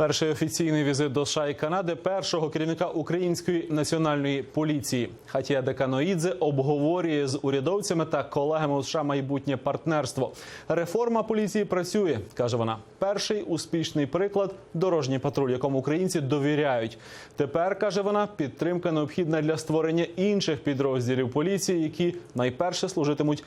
Перший офіційний візит до США і Канади першого керівника української національної поліції Хатія Деканоїдзе обговорює з урядовцями та колегами у США майбутнє партнерство. Реформа поліції працює, каже вона. Перший успішний приклад дорожній патруль, якому українці довіряють. Тепер каже вона, підтримка необхідна для створення інших підрозділів поліції, які найперше служитимуть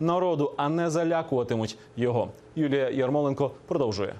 народу, а не залякуватимуть його. Юлія Ярмоленко продовжує.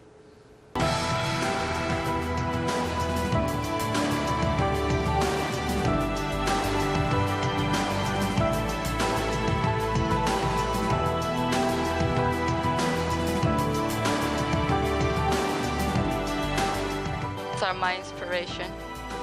It's are my inspiration.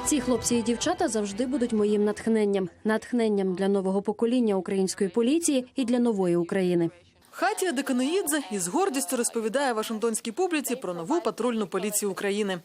Ці хлопці і дівчата завжди будуть моїм натхненням, натхненням для нового покоління української поліції і для нової України. Хатія Деканоїдзе із гордістю розповідає Вашингтонській публіці про нову патрульну поліцію України.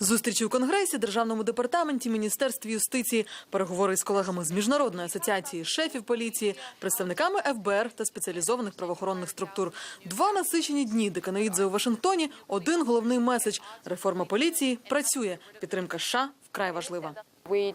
Зустрічі у Конгресі, Державному департаменті, Міністерстві юстиції, переговори з колегами з міжнародної асоціації шефів поліції, представниками ФБР та спеціалізованих правоохоронних структур. Два насичені дні Деканоїдзе у Вашингтоні. Один головний меседж: реформа поліції працює. Підтримка США вкрай важлива. Uh,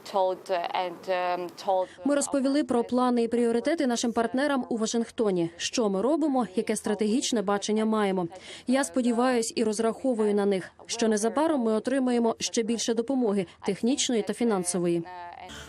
um, told Ми розповіли про плани і пріоритети нашим партнерам у Вашингтоні. Що ми робимо, яке стратегічне бачення маємо. Я сподіваюся і розраховую на них, що незабаром ми отримаємо ще більше допомоги технічної та фінансової.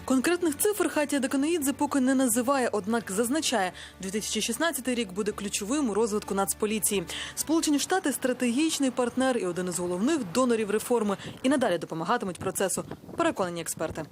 Конкретних цифр Хатія Деканоїдзе поки не називає, однак зазначає, 2016 рік буде ключовим у розвитку нацполіції. Сполучені Штати стратегічний партнер і один із головних донорів реформи і надалі допомагатимуть процесу. Переконані експерти.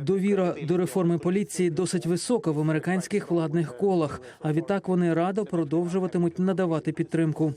Довіра до реформи поліції досить висока в американських владних колах. А відтак вони радо продовжуватимуть надавати підтримку.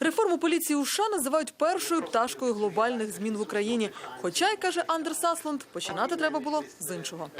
Реформу поліції у США називають першою пташкою глобальних змін в Україні. Хоча й каже Андерс Асланд, починати треба було з іншого.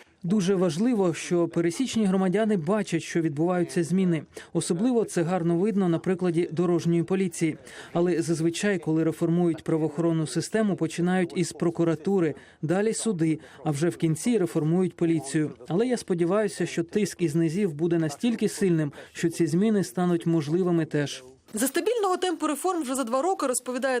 Дуже важливо, що пересічні громадяни бачать, що відбуваються зміни. Особливо це гарно видно на прикладі дорожньої поліції. Але зазвичай, коли реформують правоохоронну систему, починають із прокуратури, далі суди, а вже в кінці реформують поліцію. Але я сподіваюся, що тиск із низів буде настільки сильним, що ці зміни стануть можливими теж. За стабільного темпу реформ вже за два роки розповідає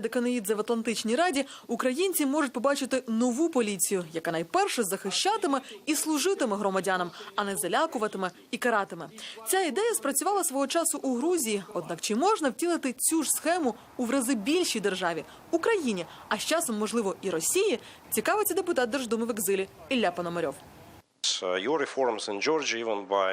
Деканоїдзе в Атлантичній раді. Українці можуть побачити нову поліцію, яка найперше захищатиме і служитиме громадянам, а не залякуватиме і каратиме. Ця ідея спрацювала свого часу у Грузії. Однак чи можна втілити цю ж схему у в рази більшій державі Україні, а з часом, можливо, і Росії? Цікавиться депутат Держдуми в екзилі Ілля Пономарьов.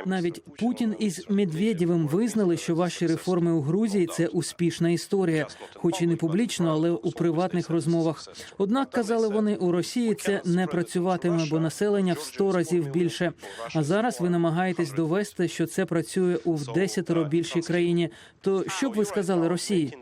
Навіть Путін із Медведєвим визнали, що ваші реформи у Грузії це успішна історія, хоч і не публічно, але у приватних розмовах. Однак казали вони у Росії це не працюватиме, бо населення в 100 разів більше. А зараз ви намагаєтесь довести, що це працює у в десятеро більшій країні. То що б ви сказали Росії?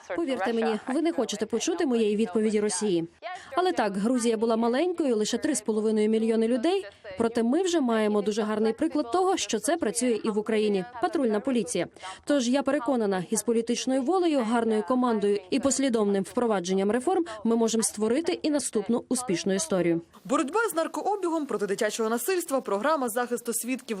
Uh, Повірте мені, ви не хочете почути моєї відповіді Росії. Але так, Грузія була маленькою, лише 3,5 мільйони людей. Проте ми вже маємо дуже гарний приклад того, що це працює і в Україні. Патрульна поліція. Тож я переконана, із політичною волею, гарною командою і послідовним впровадженням реформ ми можемо створити і наступну успішну історію. Боротьба з наркообігом проти дитячого насильства, програма захисту свідків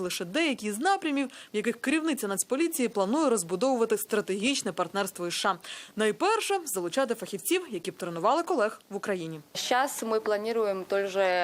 лише деякі з напрямів, в яких керівниця Нацполіції планує розбудовувати стратегічне партнерство із США. Найперше залучати фахівців, які б тренували колег в Україні. Сейчас мы планируем тоже эм,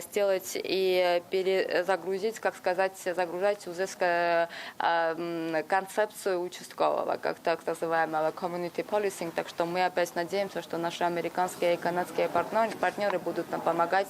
сделать и перезагрузить, как сказать, загружать узкую эм, концепцию участкового, как так называемого community policing. Так что мы опять надеемся, что наши американские и канадские партнеры, партнеры будут нам помогать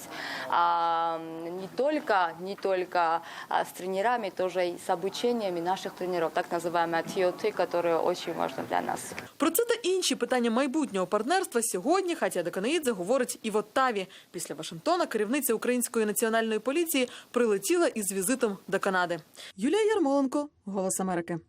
а, не только, не только а, с тренерами, тоже и с обучениями наших тренеров, так называемые TOT, которые очень важны для нас. Про це та інші питання майбутнього партнерства сьогодні Хатія Деканаїдзе говорить і в Оттаві. Після Вашингтона керівниця української національної поліції прилетіла із візитом до Канади. Юлія Ярмоленко, Голос Америки.